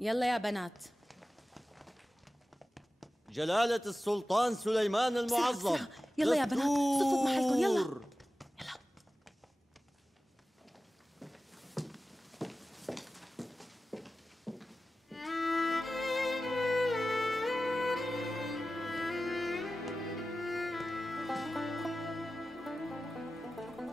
يلا يا بنات. جلالة السلطان سليمان المعظم. يلا يا بنات صفوا بمحلكم يلا.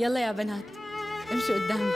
يلا يا بنات امشوا قدامي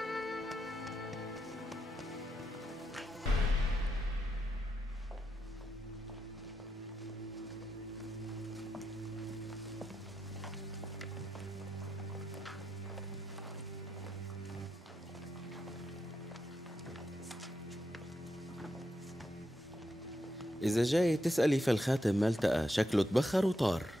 إذا جاي تسألي فالخاتم ما التقى شكله تبخر وطار.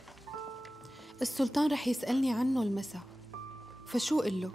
السلطان رح يسألني عنه المساء. فشو قل له؟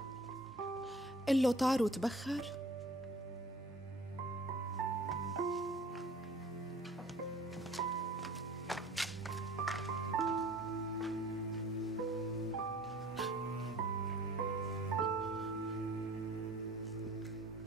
قل له طار وتبخر؟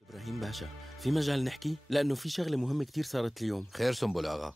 إبراهيم باشا في مجال نحكي؟ لأنه في شغلة مهمة كتير صارت اليوم. خير سنبل اغا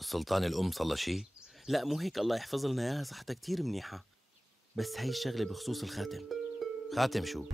السلطان الأم صلى شي؟ لا مو هيك. الله يحفظ لنا إياها صحتها كتير منيحة. بس هاي الشغلة بخصوص الخاتم. خاتم شو؟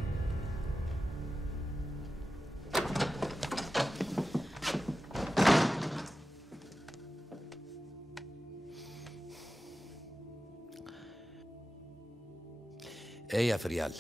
إيه يا فريال؟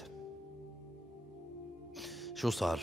شو صار؟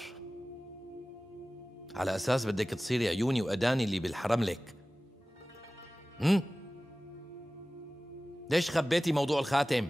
على أساس بدك تصيري عيوني وأداني اللي بالحرم لك. هم؟ ليش خبيتي موضوع الخاتم؟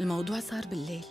الموضوع صار بالليل.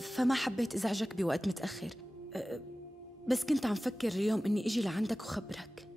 فما حبيت ازعجك بوقت متأخر. بس كنت عم فكر اليوم إني إجي لعندك وخبرك.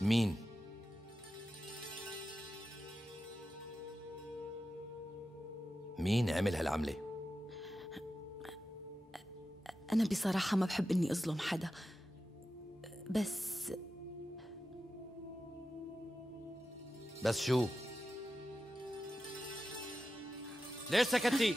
مين؟ مين عمل هالعملة؟ أنا بصراحة ما بحب إني أظلم حدا. بس بس شو؟ ليش سكتي؟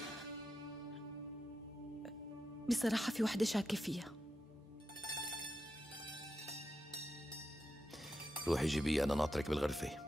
بصراحة في وحدة شاكة فيها. روحي جيبيه أنا ناطرك بالغرفة.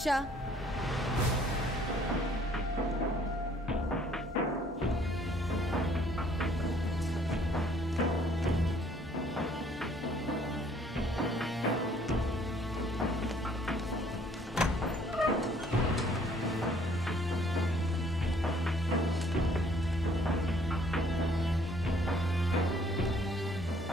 Aisha,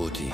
فوتي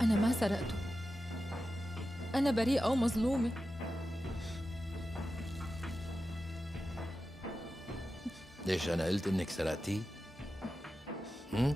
أنا ما سرقته. أنا بريئة ومظلومة ليش أنا قلت إنك سرقتي هم؟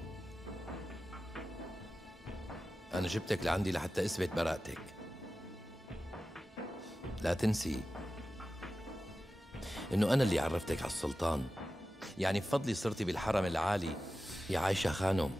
أنا جبتك لعندي لحتى أثبت براءتك. لا تنسي إنه أنا اللي عرفتك على السلطان. يعني بفضلي صرتي بالحرم العالي. يا عايشة خانم.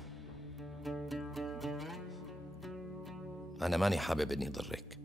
أنا ماني حابب إني ضرك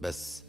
بس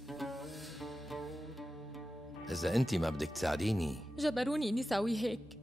إذا انت ما بدك تساعديني. جبروني إني ساوي هيك.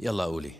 يلا قولي.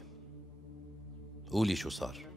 قولي شو صار.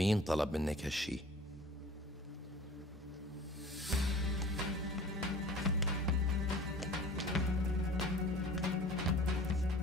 مين طلب منك هالشي؟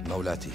مولاتي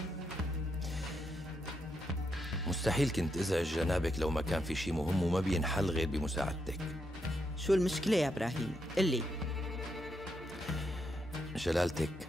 مستحيل كنت ازعج جنابك لو ما كان في شي مهم وما بينحل غير بمساعدتك. شو المشكلة يا إبراهيم؟ قلي جلالتك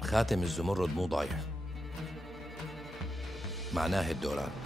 خاتم الزمرد مو ضايع. معناه الدوران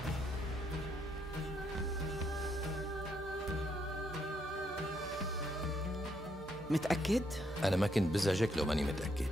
متأكد؟ أنا ما كنت بزعجك لو ماني متأكد.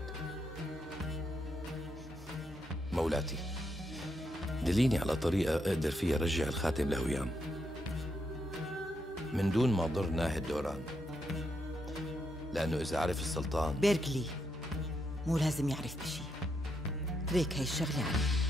مولاتي دليني على طريقة أقدر فيها أرجع الخاتم لهويام من دون ما أضر ناهد دوران لأنه إذا عرف السلطان. بيركلي مو لازم يعرف بشي. تريك هاي الشغلة عليه.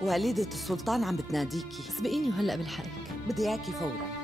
والدة السلطان عم بتناديكي. أسبقيني وهلأ بلحقك. بدي إياكي فورا.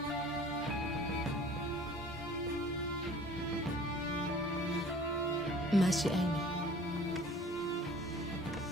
ماشي قايمة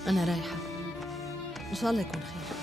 أنا رايحة. إن شاء الله يكون خير.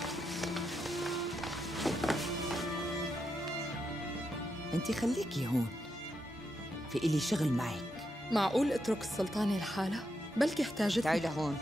انت خليكي هون. في إلي شغل معك. معقول اترك السلطانة لحالها؟ بلكي احتاجتني. تعي لهون.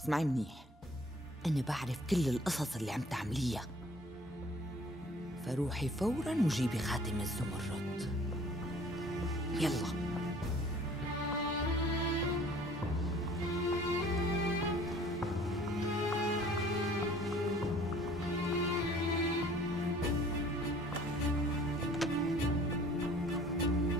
اسمعي منيح. أنا بعرف كل القصص اللي عم تعمليها. فروحي فورا وجيبي خاتم الزمرد. يلا.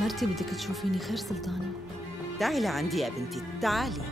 أمرتي بدك تشوفيني خير سلطانة؟ تعي لعندي يا بنتي تعالي.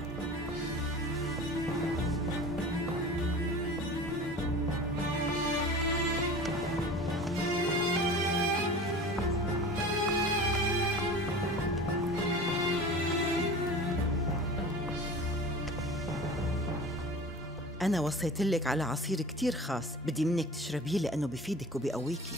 أنا وصيت لك على عصير كتير خاص بدي منك تشربيه لأنه بفيدك وبيقويكي.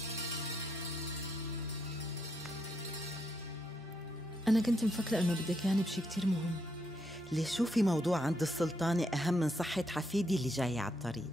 أنا كنت مفكرة إنه بدك يعني بشي كتير مهم. ليش شو في موضوع عند السلطانة أهم من صحة حفيدي اللي جاية على الطريق.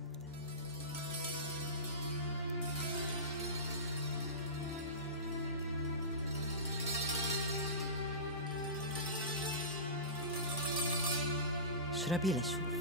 اشربي لشوف.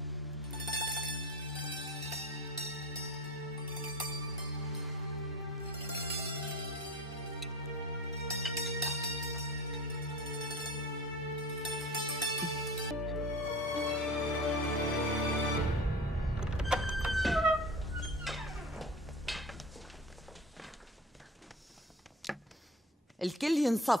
الكل ينصف.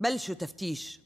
بلشوا تفتيش.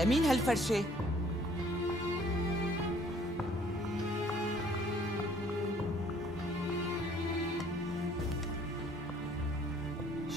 لمين هالفرشة؟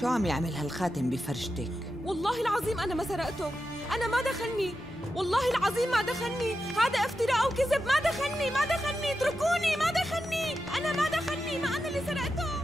شو عم يعمل هالخاتم بفرشتك؟ والله العظيم أنا ما سرقته. أنا ما دخلني. والله العظيم ما دخلني. هذا افتراء وكذب ما دخلني. ما دخلني. اتركوني. ما دخلني. أنا ما دخلني. ما أنا اللي سرقته.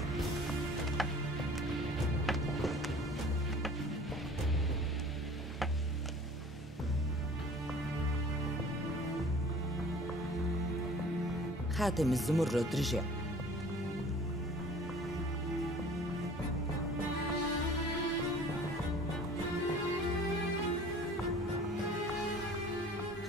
خاتم الزمرد رجع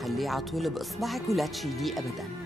خليه عطول بإصبعك ولا تشيليه أبداً.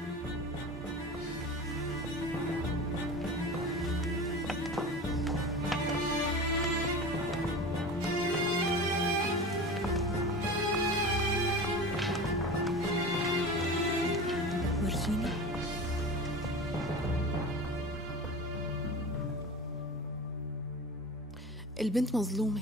البنت مظلومة.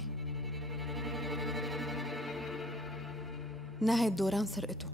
نهاية دوران سرقته.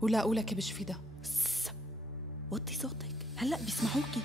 ولاقوا لها كبش فدا وطي صوتك. هلأ بيسمعوكي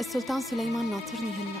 السلطان سليمان ناطرني هلأ.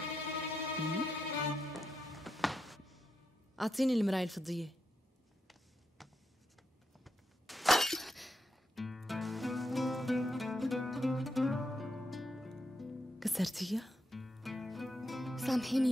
أعطيني المراية الفضية.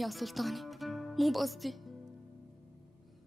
يا سلطاني. مو بقصدي.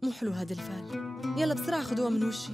مو حلو هذا الفال يلا بسرعة خدوها من وشي.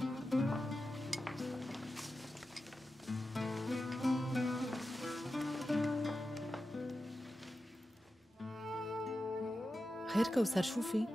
خير كوثر شو في؟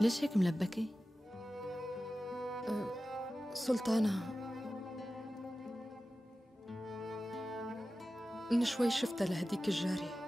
ليش هيك ملبكة؟ سلطانة. من شوي شفتها لهديك الجارية.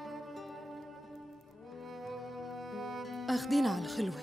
اخذينها على الخلوة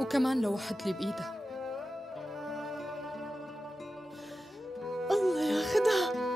وكمان لوحت لي بإيدها. الله ياخدها.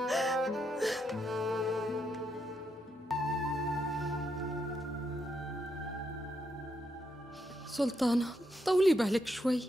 سلطانة طولي بالك شوي.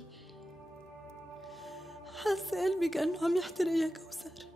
حاسة قلبي كأنه عم يحترق يا كوثر.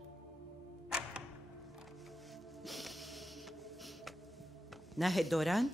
ناهد دوران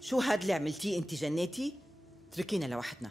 شو هاد اللي عملتيه انت جنيتي اتركينا لوحدنا.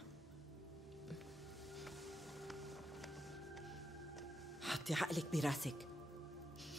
حطي عقلك براسك.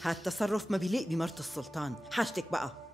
هاد تصرف ما بيليق بمرت السلطان. حاجتك بقى.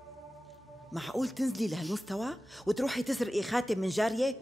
معقول تنزلي لهالمستوى وتروحي تسرقي خاتم من جارية؟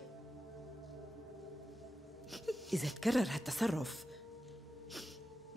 إذا تكرر هالتصرف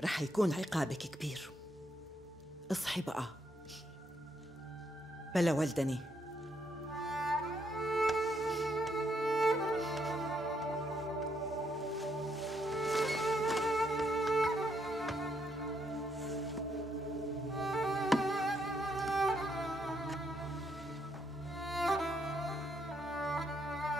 رح يكون عقابك كبير. اصحي بقى. بلا ولدني